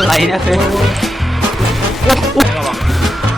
อะไรเนี่ยเฟ้ยไม่ระวัง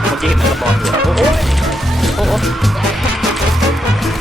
เมื่อกี้เห็นมันสปอนอยู่อะโอ้โหโอ้โห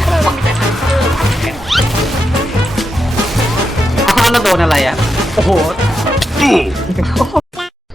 ทำไมมันมีแต่ฮันเตอร์อ้าวแล้วโดนอะไรอะ โอ้โห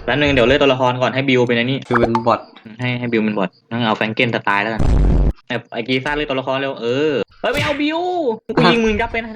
แล้วหนึ่งเดี๋ยวเลือกตัวละครก่อนให้บิวเป็นไอ้นี่ คือเป็นบอทให้ให้บิวเป็นบอทนั่งเอาแฟรงเกนสไตล์แล้วกัน ไอ้ไอ้กีซ่าเลือกตัวละครเร็วเออเฮ้ยไม่เอาบิวกูยิงมึงยับไปนะ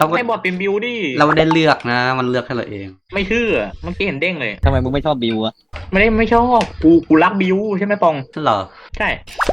เราก็ให้บอทเป็นบิวดิเราไม่ได้เลือกนะ มันเลือกให้เราเอง ไม่เชื่อเมื่อกี้เห็นเด้งเลยทำไมมึงไม่ชอบบิวอะไม่ได้ไม่ชอบกูกูรักบิวใช่ไหมปองเหรอใช่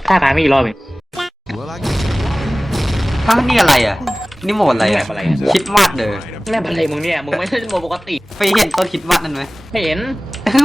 ถ้าตายไม่อีกรอบเองอ้าวนี่อะไรอะ นี่โหมดอะไรแบอะบอะไรอะคิดมากเลยแม่บันเลยมึงเนี่ยมึงไม่ใช่โหมดปกติไปเห็นต้นคิดมากนั่นไหมไม่เห็น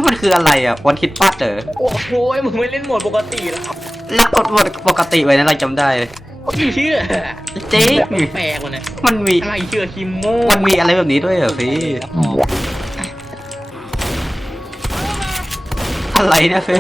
มันคืออะไรอะวันคิดมากเด้อโอ้โหมึงไม่เล่นโหมดปกติแล้ว แล้วกดโหมดปกติไว้นะเราจำได้พี่เชื่อจริงแบบแปลกๆว่ะเนี่ยมันมีอะไรเชื่อคิมโม่มันมีอะไรแบบนี้ด้วยเหรอพี่อ๋ออะไรเนี่ยเฟ้ย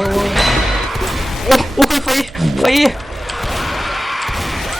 โอ้โหเฟ้ยเฟ้ย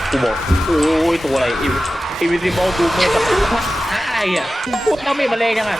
กูบอกโอ้ยตัวอะไรอิวอิวิซิบอลกูเมย์กับอะไรอะพูดแล้วมีมาเลงยังไง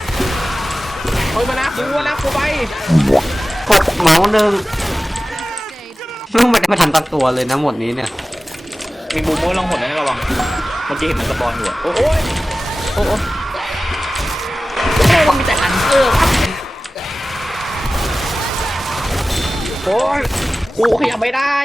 เฮ้ยมานะกูนะกูไปกดเมาส์หนึ่ง ซึ่งไม่ได้มาทันตั้งตัวเลยนะหมดนี้เนี่ยมีบูมเมอร์ลองหนนะระวังเมื่อกี้เห็นมันสปอนอยู่อะโอ้โหโอ้โหโอ้ยมันมีแต่ฮันเตอร์ครับโอ้ยกูขยับไม่ได้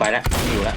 ไปแล้วอยู่แล้ว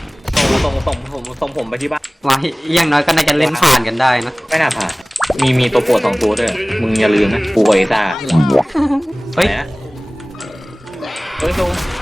ส่งส่งส่งผมส่งผมไปที่บ้านมาอย่างน้อยก็น่าจะเล่นผ่านกันได้นะไม่น่าผ่านมีมีตัวโปรดสองตัวด้วยมึงอย่าลืมนะกูกับเอซ่าเฮ้ยไหนนะเฮ้ยโซอะ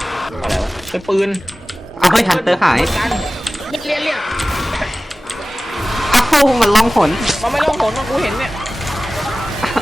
ไรวะเฮ้ยปืนเอาเฮ้ยทันเตอร์หายกันเรียกเรียกเรียกอ้าวมันล่องหนมันไม่ล่องหนมันกูเห็นเนี่ย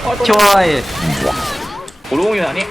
โอ้ตัวช่วยกูรู้อยู่แถวนี้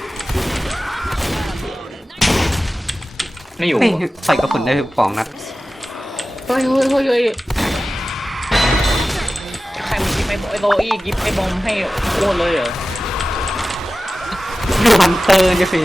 ไม่อยู่เฮ้ยใส่กระสุนได้สองนัดเฮ้ยเฮ้ยเฮ้ยเฮ้ยใครมันกิฟไอ้ไอ้โซอี้กิฟไอ้บอมให้โคตรเลยเหรอดูฮันเตอร์เนี่ยสิ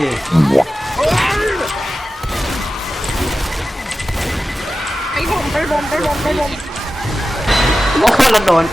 ไอ้บอมไอ้บอมไอ้บอมไอ้บอมโอ้โหเราโดน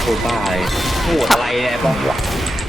โคตรบ้าเลยโหดอะไรเนี่ยไอ้บอม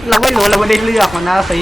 เราไม่รู้เราไม่ได้เลือกมันนะสิ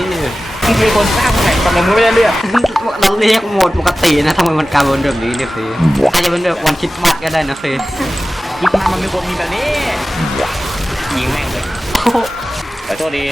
มึงเป็นคนสร้างแข่งทำไมมึงไม่ได้เลือกเราเรียกโหมดปกตินะทำไมมันกลายเป็นแบบนี้เนี่ยสิอาจจะเป็นแบบวันคิดมากก็ได้นะสิยิงมามันมีคนมีแบบนี้ยิงแม่งเลยโอ้โหแต่โทษดี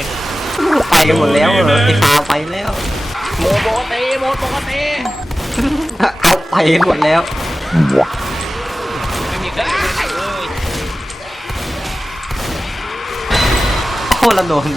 ไปกันหมดแล้วเหรอไอ้ฟ้าไปแล้วโมโปกติโมปกติเอาไปหมดแล้วไม่มีใครเอ้ยโอ้เราโดน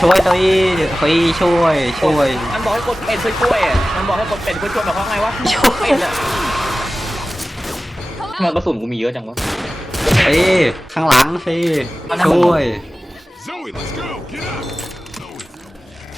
ช่วยตัวอีเฮ้ยช่วยช่วย มันบอกให้กดเป็นเพื่อช่วยอะมันบอกให้กดเป็นเพื่อช่วยแบบว่าไงวะช่วยเป็นอะทำไมกระสุนกูมีเยอะจังวะเอ้ยข้างหลังสิช่วย Zoe, let's go. Get up.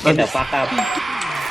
เห็นแต่ฟักกับ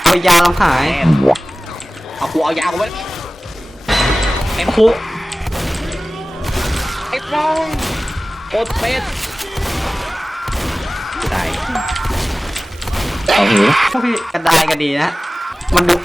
เอายาลำหายแม่เอากูเอายาวกูไว้ไอ้คุไอ้ฟองกดเป็ดตายเอาหิวพี่กระดายก็ดีนะมันดู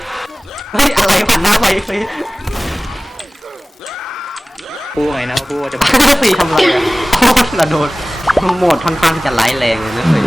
เฮ้ยอะไรผ่านหน้าไปสิพูดไงนะพูดว่าจะ สีทำอะไรอะโอ้เราโดน โหมดค่อนข้างที่จะร้ายแรงเลยนะสิ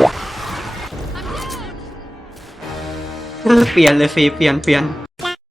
เปลี่ยนเลยฟีเปลี่ยนเปลี่ยน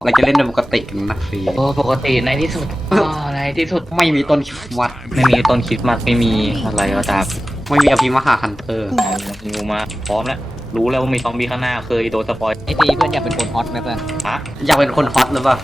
เราจะเล่นแบบปกติกันนะฟีโอ้ปกติในที่สุดอ๋อในที่สุดไม่มีต้นคริสต์มาสไม่มีต้นคริดมัดไม่มีอะไรก็ตามไม่มีอภิมหาคันเตอร์เอางูมาพร้อมแล้วรู้แล้วว่ามีซอมบี้ข้างหน้าเคยโดนสปอยไอ้ตีเพื่อนอยากเป็นคนฮอตไหมเพื่อนฮะอยากเป็นคนฮอตหรือเปล่า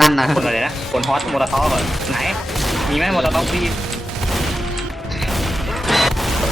นั่นนะคนอะไรนะคนฮอตโมตอร์เหรอไหนมีไหมโมตอร์ฟรี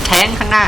แท้งข้างหน้า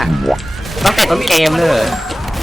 ตั้งแต่ต้นเกมเลยเหรอ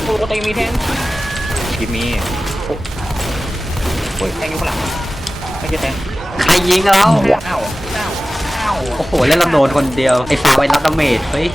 ปกติมีแทงคิดมีโอ้โหแทงอยู่ข้างหลังไม่ใช่แทงใครยิงเราอ้าวอ้าวอ้าวโอ้โหเล่นเราโดนคนเดียวไอ้ฟ้าไว้รับดาเมจเฮ้ย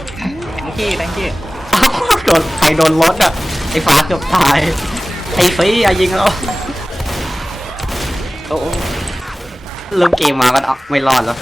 แทงกี้แทงกี้อ้าวโดนใครโดนรถอะไอ้ฟ้าเกือบตายไอ้ฟีอะยิงเราโอ้โหเริ่มเกมมาก็เอาไม่รอดแล้ว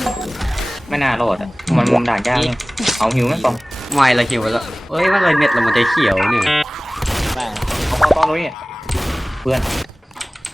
ไม่น่ารอดอะมันมันด่านยากเนี่ยเอาหิวไหมปอง ไม่ไรเขียวแล้วเอ้ยว่าอะไรเม็ดเรามันจะเขียวเนี่ยแม่งเขามาต้อนนู้เนี่ยเพื่อน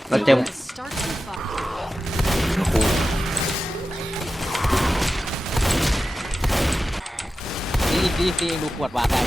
เราเจม Start to fight. ดีดีดีดูปวดวาร์ได้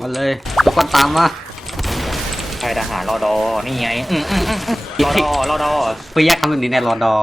มาเลยทุกคนตามมาใครทหารรอดอนี่ไงรอดอรอดอไปแยากทำแบงนี้ในรอดอ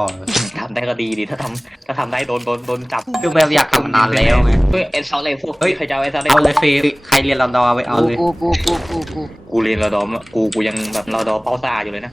ำได้ก็ดีดิถ้าทำถ้าทำได้โดนโดนโดนจับคือแบบอยากทำมานานแล้วไงเฮ้ยเอ็นซอลเลยพวกเฮ้ยใครจะเอาเอ็นซอลเลยเอาเลยฟรีใครเรียนรอดอไปเอาเลยกูกูกูกูกูกูเรียนรอดอมากูกูยังแบบรอดอเป้าซ่าอยู่เลยนะ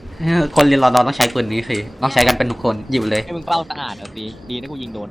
คนเรียนรอดอต้องใช้ปืนนี้สิต้องใช้กันเป็นทุกคนหยิบเลยให้มึงเป้าสะอาดเหรอซีดีนะกูยิงโดน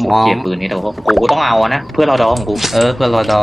หมอเกลียดปืนนี้แต่ว่ากูกูต้องเอาอะนะเพื่อรอดอของกูเออเพื่อนรอดอ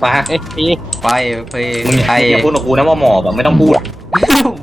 ไปเอ้ยซีไปไปมึงอย่าใครอย่าพูดกับกูนะว่าหมอบแบบไม่ต้องพูด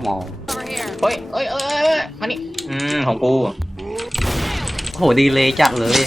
หมอ เฮ้ยเอ้ยเอ้ยเอ้ยเอ้ยมานี่อืมของกู โหดีเลยจัดเลย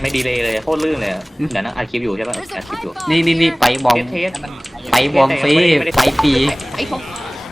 ไม่ดีเลยเลยโคตรลื่นเลยอะเดี๋ยวนะอัดคลิปอยู่ใช่ป่ะอัดคลิปอยู่นี่นี่นี่ไปบอมเทสเทสให้มันไปบอมฟรีไปฟรีไอ้ผม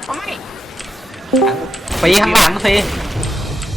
ทำไมฟรีข้างหลังฟรี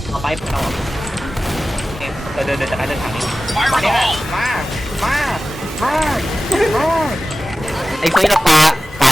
เอาไปเอาเดินเดินเดินจากการเดินทางนี้มาเนี่ยมา มา มา มา ไอ้ฟรีละปลาไป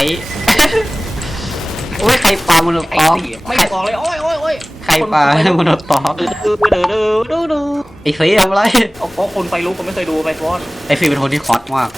โอ้ยใครปลามนุษย์ไอ้ตอกสี่ไม่บอกเลยโอ้ยโอ้ยโอ้ยใครปลามนุษย์ตอกดื้อดื้อดื้อดื้อดื้อไอ้ฟรีทำอะไรโอ้คนไฟลุกผมไม่เคยดูไฟฟอสไอ้ฟรีเป็นคนที่ฮอตมาก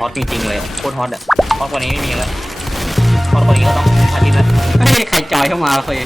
ฮอตจริงๆเลยโคตรฮอตอะฮอตกว่านี้ไม่มีแล้วฮอตกว่านี้ก็ต้องพาทิตย์แล้วเฮ้ยใครจอยเข้ามาฟรี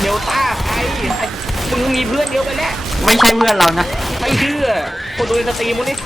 เดลต้าใครใครมึงมีเพื่อนเดียวไปแล้วไม่ใช่เพื่อนเรานะไม่เชื่อคนดูในสตรีมมึงนี่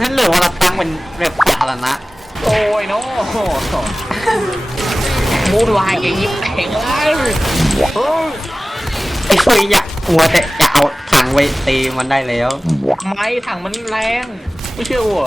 นั่นเหลือว่าเราตั้งเป็นแบบสาธารณะ โอ้ยเนาะมูดวายอย่างนี้แข็งเลยเฮ้ยไอ้ฟรีอยากกลัวแต่จะเอาถังไปตีมันได้แล้ว ไม้ถังมันแรง ไม่เชื่อวัว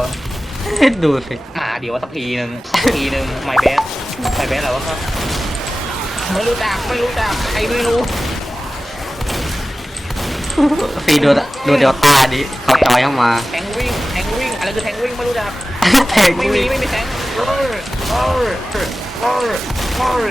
ดูสิมาเดี๋ยวสักทีหนึ่งสักทีหนึ่งไมเบสไมเบสอะไรวะครับไม่รู้จักไม่รู้จักใครไม่รู้ฟรีดูดูเดลต้าดิเขา จอยเข้ามา แทงวิ่งแทงวิ่งอะไรคือแทงวิ่งไม่รู้จักแทงไม่มีไม่มีแทงเออเออเออเออ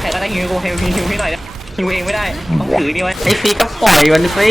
แต่ก็ได้ฮิวกูฮิวฮิวให้หน่อยนะฮิวเองไม่ได้ต้องถือนี่ไว้ไอ้ฟรีก็ปล่อยมันสิ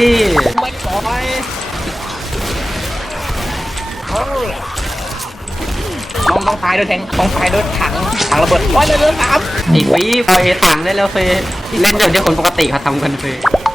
ไม่ปล่อยเออต้องต้องตายด้วยแทงต้องตายด้วยถังถังระเบิดโอ้ยเลยเรือสามไอ้ฟรีปล่อยถังได้แล้วเฟยเล่นเดี๋ยวที่คนปกติเขาทำกันเฟยช่วย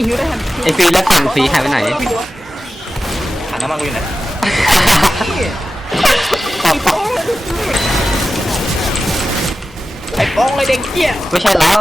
โอ้ยฮิวได้ทันไอ้ฟรีแล้วถังฟรีหายไปไหน ถังน้ำมันกูอยู่ไหนขอบคุณไอ้ปองเลยเด็กเกี้ยไม่ใช่แล้ว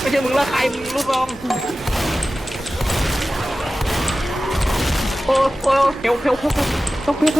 ไม่ใช่มึงละใครมึงลูกรองโอ้ยโอ้ยเฮลเฮลเฮลเฮล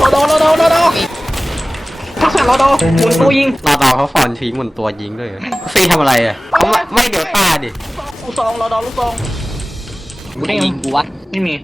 รอดอรอดอรอดอทักษะรอดอหมุนตัวยิงรอดอเขาฟอนฟรีหมุนตัวยิงด้วยฟรีทำอะไรอะเขาไม่ไม่เดลต้าดิ ลูกซองรอดอลูกซองกูได้ยิงกูวะไม่มี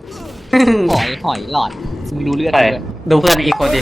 หอยหอยหลอดมึงดูเลือดใช่เลยดูเพื่อนอีกคนดิ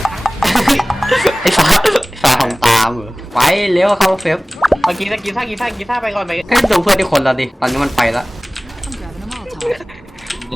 ไอ้ฟ้าไอ้ฟ้าของตามเหรอไปเร็วเข้าเฟฟเมื่อกี้ตะกี้ท่ากีท่ากีท่าไปก่อนไปให้ดูเพื่อนที่คนเราดิ ตอนนี้มันไปละ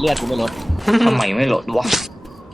เลือดกูไม่ลดทำไมไม่โหลดวะ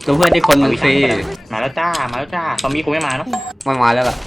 ดูเพื่อนที่คนหนึ่งสิมาแล้วจ้า มาแล้วจ้าซอมบี้กูไม่มาเนาะมันมาแล้วล่ะ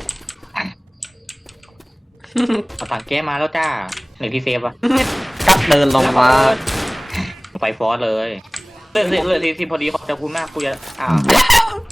เอาต่างแก้มาแล้วจ้าไหนที่เซฟอะกัด เดินลงมาไปฟอสเลยเลือดเลือดเลือดทีพอดีขอบใจคุณมากกูจะอ้าว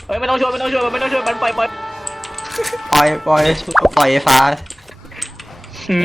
เฮ้ยไม่ต้องช่วยไม่ต้องช่วยไม่ต้องช่วยมันปล่อยปล่อยปล่อยปล่อยปล่อยฟ้าอื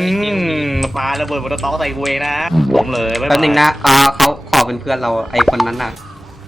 มปลาระเบิดบนต๊ะใส่กูเองนะผมเลยแป๊บนึงนะอ่าเขาขอเป็นเพื่อนเราไอคนนั้นน่ะ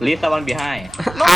ลิสตะวันบีให้เอ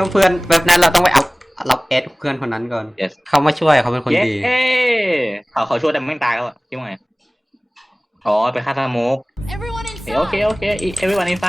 าเพื่อนแบบนั้นเราต้องไปเอารับเอสเพื่อนคนนั้นก่อนเขามาช่วยเขาเป็นคนดีเขาเขาช่วยแต่ไม่ตายแล้วอะคิดว่าไง อ๋อไปฆ่าตาโมก Everyone โอเคโอเคเอวิวันนี้ไซ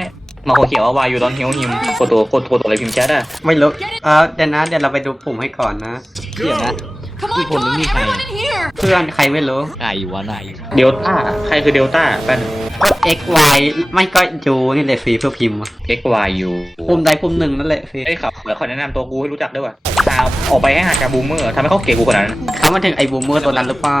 มาโคเขียวว่าวายอยู่ตอนฮิวฮิมโคตัวโคตัวตัวอะไรพิมพ์แชทอะไม่รู้เออเดี๋ยวนะเดี๋ยวเราไปดูปุ่มให้ก่อนนะเดี๋ยวนะ Come Đi on, cùng come với on, Nhi Khải. everyone in here! เพื่อนใครไม่รู้ไก่วะไหนเดลต้าใครคือเดลต้าแป๊บก็ x y ไม่ก็ u นี่เลยฟรีเพื่อพิมพ์อะ X Y U ปุ่มใดปุ่มหนึ่งนั่นแหละฟรีไอ้ยขับเดี๋ยวขอแนะนำตัวกูให้รู้จักด้วยว่ะตาออกไปให้หาจากบูมเมอร์ทำให้เขาเกลียดกูขนาดนั้นเขามาถึงไอ้บูมเมอร์ตัวนั้นหรือเปล่า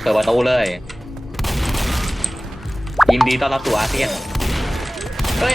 เปิดประตูเลย ยินดีต้อนรับสู่อาเซียนเฮ้ย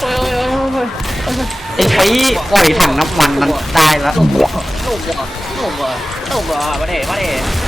เฮ้ยเฮ้ยเฮ้ยเฮ้ยไอ้ไอ้ปล่อยถังน้ำมันนั้นได้แล้วหนุ่มว่ะหนุ่มว่ะหนุ่มว่ะหนุ่มว่ะมาเดมาเด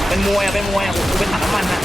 เป็นมวยอะเป็นมวยอะกูเป็นถังน้ำมันอะ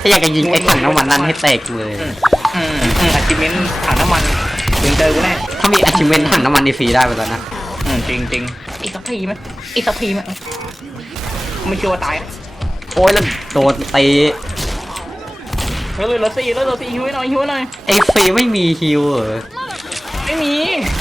ถ้าอยากจะยิงไอ้ถังน้ำมันนั้นให้แตกเลยอืมอืมอืมอาชิเมนถังน้ำมันถึงเจอกูแน่ถ้ามี achievement ถังน้ำมันนี่ฟรีได้ไปแล้วนะอืมจริงจริงอีกสักทีไหมอีกสักทีไหมไม่เชื่อว่าตายอะโอ้ยแล้วโดนตี เฮ้ยเหลือสี่แล้วเหลือสี่ฮิวให้หน่อยฮิวให้หน่อยไอ้ฟรีไม่มีฮิวเหรอไม่มี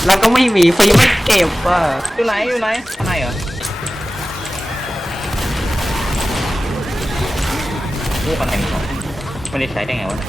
แล้วก็ไม่มีฟรีไม่เก็บว่ะอยู่ไหนอยู่ไหนข้างในเหรอโอ้ปันไหนมีของไม่ได้ใช้ได้ไงวะ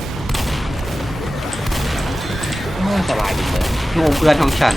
โอ้ยสบายดีเลยโง่เพื่อนของฉัน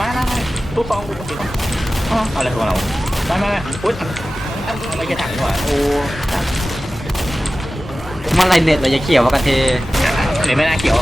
มามามาตู้ฟองตู้ฟองอ๋อเอาอะไรของเรามามามาอุ้ยไม่ใช่ถังนี่หว่าโอ้ เมื่อไรเน็ตเราจะเขียววะกะเทเดี๋ยวไม่น่าเกี่ยว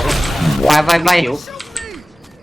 ไปไปไปเขียว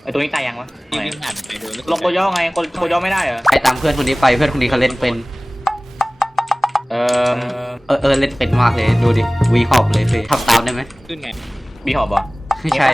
ไอตัวนี้ตายยังวะที่วิ่งผ่านไปโดยไม่ลงโกย่อไงโกย่อไม่ได้เหรอไปตามเพื่อนคนนี้ไปเพื่อนคนนี้เขาเล่นเป็น เออเออเออเล่นเป็นมากเลยดูดิวีหอบเลยฟรีทำตามได้ไหมขึ้นไงบีหอบเหรอไม่ใช่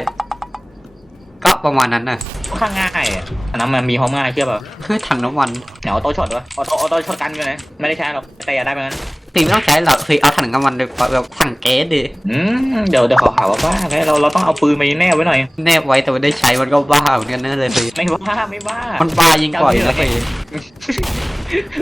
ก็ประมาณนั้นน่ะข้างง่ายอะอันนั้นมันมีหอมง่ายเชื่อเปล่าเฮ้ยถังน้ำมันเดี๋ยวเอาโต้ช็อตวะเอาโต้เอาโต้ช็อตกันกันนะไม่ได้ใช้หรอกแต่อย่าได้ไปงั้นฟ รีไม่ต้องใช้หรอกฟรีเอาถังน้ำมันเลยแบบถังแก๊สดิอืมเดี๋ยวเดี๋ยวเขาหาว่าบ้าไงเราเราต้องเอาปืนไปแน่ไว้หน่อย แนบไว้แต่ไม่ได้ใช้มันก็บ้าเหมือนกันนั่นเลยฟรีไม่บ้าไม่บ้ามันบ้ายิ่งกว่าอีกนะฟรี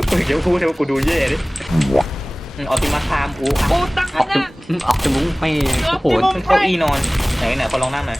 มึงเดี๋ยวพูดให้ว่ากูดูเย่ดิออติมัสไทม์กูโอ้ตั้งออกจมูกออกจมูกไม่โอ้โหเก้าอี้นอนไหนไหนคนลองนั่งหน่อย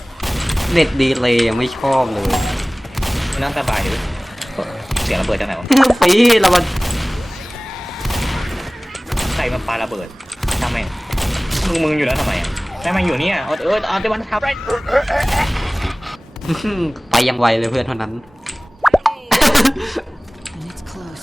เน็ตดีเลยยังไม่ชอบเลยนั่งสบายเลยเสียงระเบิดจากไหนวะฟรีเรามัน ใส่มาปาระเบิดทำไมมึงมึงอยู่แล้วทำไมอะไม่มาอยู่เนี่ยเอาเออเอาแต่วันทำไปยังไวเลยเพื่อนเท่านั้น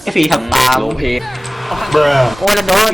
ไอ้ฟรีทำตามโลเพโอ้ยแล้วโดน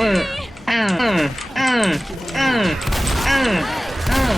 อืมอืมอืมอืมอืมอืมอืม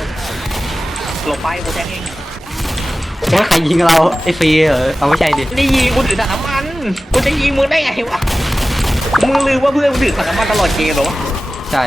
หลบไปกูแทงเองโอ้ยใครยิงเราไอ้ฟรีเหรอเอาไม่ใช่ดินี่ยิงกูถือถังน้ำมันกูจะยิงมึงได้ไงวะ มึงลืมว่าเพื่อนมึงถือถังน้ำมันตลอดเกมเหรอวะใช่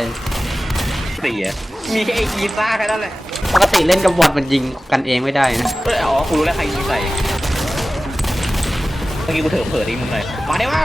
เสียมีแค่ไอ้กีซ่าแค่นั้นแหละปกติเล่นกับบอลมันยิงกันเองไม่ได้นะเอออ๋อกูรู้แล้วใครยิงใส่เมื่อกี้กูเถอะเผลอดิมึงหน่อยมาได้วะ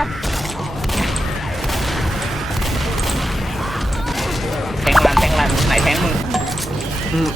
แทงรันแทงรันไหนแทงมึงอืม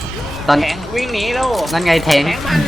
ตอนแทงวิ่งหนีแล้วนั่นไงแทงแทงมัน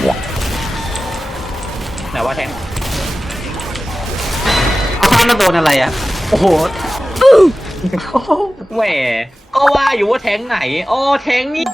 ไหนว่าแทงอ้าวแล้วโดนอะไรอะ โอ้โหแหมก็ว่าอยู่ว่าแทงไหนอ๋อแทงนี่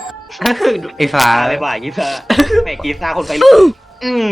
ไอ้ฟ้าอะไรบ่ายกีซ่าแหมกีซ่าคนไปลุอืม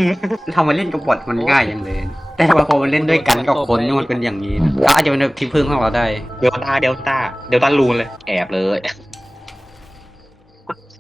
ทำมาเล่นกับบอทมันง่ายอย่างเลย แต่พอมันเล่นด้วยกันกับคนนี่มันเป็นอย่างนี้นะก็อาจจะเป็นที่พึ่งของเราได้ เดลต้าเดลต้าเดลต้าลูนเลย แอบเลย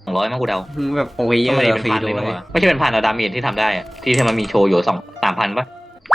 สองร้อยมั้งกูเดาแบบโอ้ยเยก็อะไม่ได้เลยเป็นฟรีพันโดเลยยนะไม่ใช่เป็นพันเอาดาเมจที่ทำได้อะที่ที่มันมีโชว์อยู่สองสามพันปะ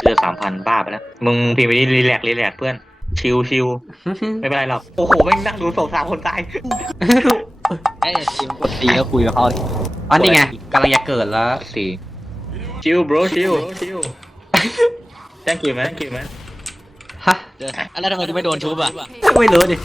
เจอสามพันบ้าไปแล้ว มึงพิมพ์ไปดิรีแลกรีแลกเพื่อน ชิวชิวไม่เป็นไรหรอก โอ้โหไม่งนั่งดูสองสามคนตาย ไอ้ทีมกดตีก็คุยกับเขาอ๋อนี่ไงกำลังจะเกิดแล้วสี่ ชิว bro ชิวชิวแจ้งคิวไหมคิวไหมฮะเจอแล้วทำไมกูไม่โดนชุบอะไม่รู้ดิ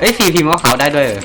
เอ้ยฟรีพิมพ์ว่าเขาได้ด้วยเหรอ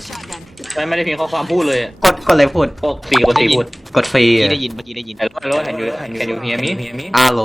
ไม่ไม่ได้พิมพ์ข้อความพูดเลยกดกดอะไรพูด พวกสี่กดสี่พูดกดฟรีเมื่ออะกี้ได้ยินเมื่อกี้ได้ยิน ฮัลโหลฮัลโหลแฮนยูแฮนยูแฮนยูเฮียมิเฮียมิ อาโล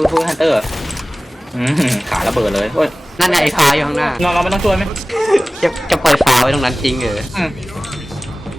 พูดพูดฮันเตอร์อืมขาระเบิดเลยโอ้ยนั่นไงไอ้ฟ้าอยู่ข้างหน้านอนเราไม่ต้องช่วยไหมจะจะปล่อยฟ้าไว้ตรงนั้นจริงเหรออืม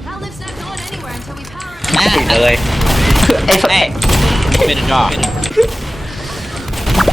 Pallet's not going anywhere until we power it. ปิดเลยไอ้ฟ้าเอ้ยเป็นรอ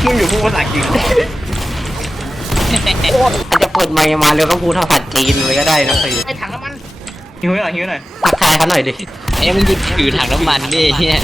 มึงอยู่พูดภาษาอังกฤษอาจจะเปิดไมค์มาแล้วก็พูดภาษาจีนเลยก็ได้นะฟรีไอ้ถังน้ำมันหิวหน่อยหิวหน่อยทักทายเขาหน่อยดิไอ้มึงหยุดถือถังน้ำมันดิเฮียแล้ว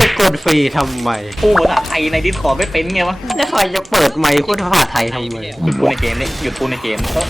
จะกดฟรีทำไมพูดภาษาไทยในดิสคอร์ดไม่เป็นไงวะแล้วใครจะเปิดไมค์พูดภาษาไทยทำไมหยุดพูดในเกมนี่หยุดพูดในเกมเออ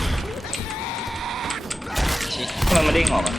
ทำไมมันเด้งออกอะ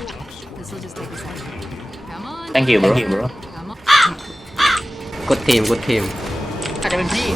This will just take a second. Come on. thank you bro Come on. กดทีมกดทีมอาจจะเป็นพี่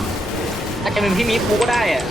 อาจจะเป็นพี่มีฟูก็ได้อะ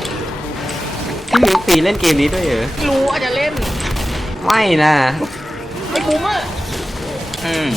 พี่มิวฟรีเล่นเกมนี้ด้วยเหรอไม่รู้อาจจะเล่นไม่นะ ไอ้กูมอะอืม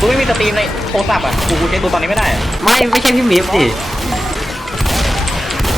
กูไม่มีสตรีมในโทรศัพท์อะกูกูเช็คตัวตอนนี้ไม่ได้อะไม่ไม่ใช่พี่มิวสิ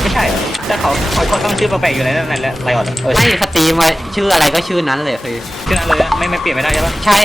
ไม่ใช่เหรอแต่เขาเขาเขาต้องชื่อแปลกๆอยู่ในนั้นนั่นแหละไลออดเออไม่สตรีมมาชื่ออะไรก็ชื่อนั้นเลยฟรีชื่อนั้นเลยนะไม่ไม่เปลี่ยนไม่ได้ใช่ปะใช่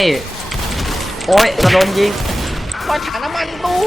โอ้ยจะโดนยิงว่าถังน้ำมันตู้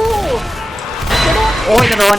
โอ้ยจะโดน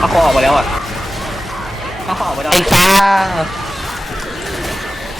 มาคอออกไปแล้วอะมาคอออกไปแล้วไอ้ฟ้า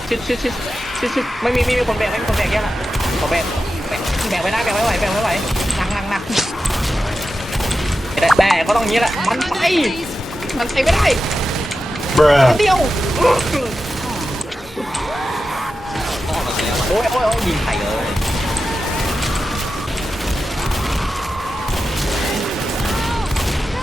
ชิดชิดชิดชิดชิดไม่มีไม่มีคนแบกไม่มีคนแบกแย่ละขอแบก แบกแบกไม่ได้แบกไม่ไหวแบกไม่ไหวหนักหนักหนักแต่แต่ก็ต้องอย่างนี้แหละ มันไป Please. มันไปไม่ได้ Bruh. เดียวพ่อมาแล้วโอ้ยโอ้ยโอ้ยยิงไข่เลย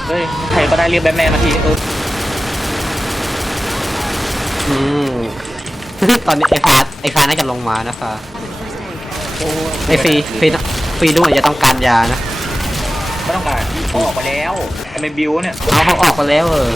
เฮ้ยใครก็ได้เรียกแบทแมนมาทีเอออืม ตอนนี้ไอ้ฟ้าไอ้ฟ้าน่าจะลงมานะฟ้าโอ้ย ไอ้ฟรีฟรีฟรีด้วยจะต้องการยานะ ไม่ต้องการเขาออกไปแล้วไอ้เมบิวเนี่ยเอาเขาออกไปแล้วเออ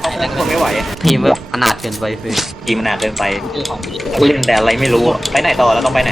เขาคงไม่ไหวทีมแบบอนาถเกินไปฟรีกีมันหนักเกินไปคือของพี่เล่นแต่อะไรไม่รู้อะไปไหนต่อแล้วต้องไปไหน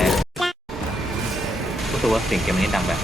รู้สึกว่าเสียงเกมนี้ดังแบบ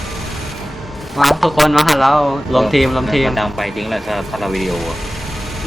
มาทุกคนมาหาเรารวมทีมรวมทีมนดังไปจริงแหละถ้าถ้าเราวิดีโออะ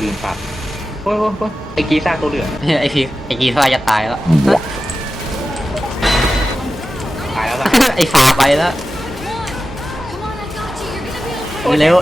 ลืมปรับโอ้ยโอ้ยโอ้ยไอ้กีซากตัวเหลืองไอ้พีไอ้กีฟ้าจะตายแล้วตายแล้วล่ะ ไอ้ฟ้าไปแล้ว Come on, I got you. You're gonna be okay. เร็ว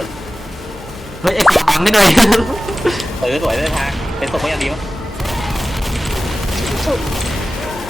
เฮ้ยไอ้ฟ้าบังไม่หน่อยเออสวยเลยทาง เป็นศพก็ยังดีมั้ง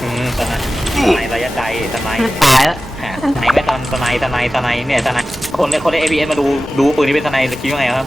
อืมตอนนั้นตอนไหนระยะไกลตอนไหนตายแล้วฮะไหนไม่ตอนตอนไหนตอนไหนตอนไหนเนี่ยตอนไหนคนในคนใน ABS มาดูดูปืนนี้เป็นตอนไหนคิดว่าไงครับ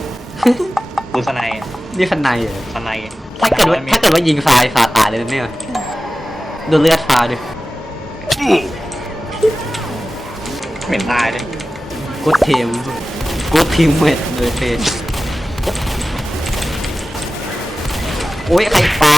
ปืนตอนไหนนี่ฟันในเหรอตอนไหนถ้าเกิดว่าถ้าเกิดว่ายิงฟ้าฟ้าตายเลยนะเนี่ยดูเลือดฟ้าดิ เหม็นตายเลยกูดทีมกูดทีมเมทเลยเฟนโอ้ยใครฟ้า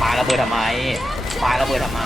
ปาระเบิดทำไมปาระเบิดทำไม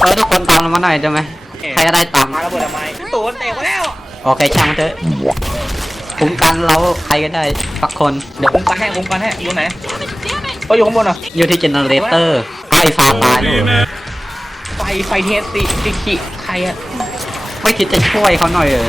เออทุกคนตามเรามาหน่อยได้ไหมใครจะได้ตามปาระเบิดทำไมตัวมันเตะมาแล้วโอเคช่างมันเถอะคุ้มกันเราใครก็ได้สักคนเดี๋ยวคุ้มกันให้คุ้มกันให้อยู่ไหน Damn it, damn it. ก็อยู่ข้างบนอะอยู่ที่เจเนเรเตอร์ไอ้ฟ้าตายแล้วเหรอ ไฟไฟเทสติติกิใครอะไม่คิดจะช่วยเขาหน่อยเออ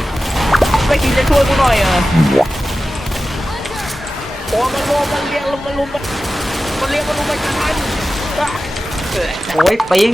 ไม่คิดจะช่วยกูหน่อยอะโอ้มันรุมมันเลี้ยงมันรุมมันมันเลี้ยงมันรุมมันกันอะเออโอ้ยปิง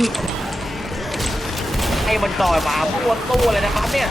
ให้มันต่อยมาพวกตู้เลยนะครับเนี่ย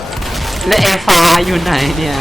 และแอร์ฟ้าอยู่ไหนเนี่ย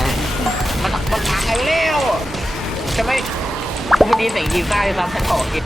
มันมันตายไปแล้วจะไม่กูไม่ดีเสียงยิงใต้ซ้ำฉันต่อกิน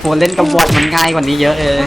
โหเล่นกับบอทมันง่ายกว่านี้เยอะเออ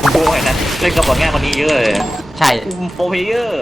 โอ้ยนะเล่นกับบอลง่ายกว่านี้เยอะเลยใช่โปรเพลเยอร์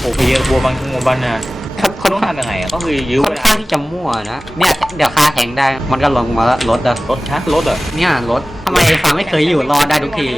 โปรเพลเยอร์บัวบางบัวบันนะค่อนเขาต้องทำยังไงอะก็คือยื้อค่เวอนลาข้างที่จะมั่วนะเนี่ยเดี๋ยวค่าแทงได้มันก็ลงมาแล้วรถอะรถฮะรถเหรอเนี่ยรถทำไมไอ้ฟ้าไม่เคยอยู่รอดได้ทุกที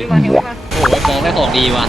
โอ้ยมองได้ของดีว่ะ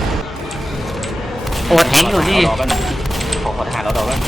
โอ้แทงอยู่นี่รอแป๊บนึง ขอขอทหารเราต่อแป๊บ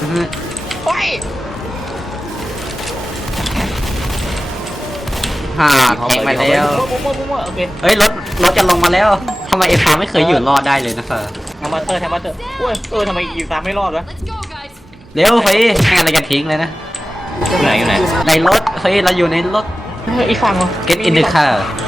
อื้อหือโอ้ยฮ่าแทงไปแล้วมั่วมั่วมั่วมั่วโอเคเฮ้ยรถรถจะลงมาแล้วทำไมไอ้ฟ้าไม่เคยอยู่รอดได้เลยนะเฟอร์ทำมาเตอร์ทำมาเตอร์โอ้ยเออทำไมอีซามไม่รอดวะ Let's go, guys. เร็วเฮ้ยให้อะไรกันทิ้งเลยนะอยู่ไหนอยู่ไหนในรถเฮ้ยเราอยู่ในรถเฮ้ยอีฟังเหรอ get in the car โ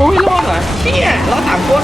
อ้ยรอดเหรอเนี่ยเราสามคน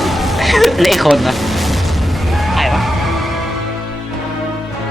และอีกคนนะใครวะ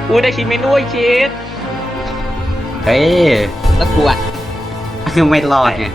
อุ้ยได้ชิมเมนูไอชีสเฮ้ยแล้วกูอะยังไม่รอดไง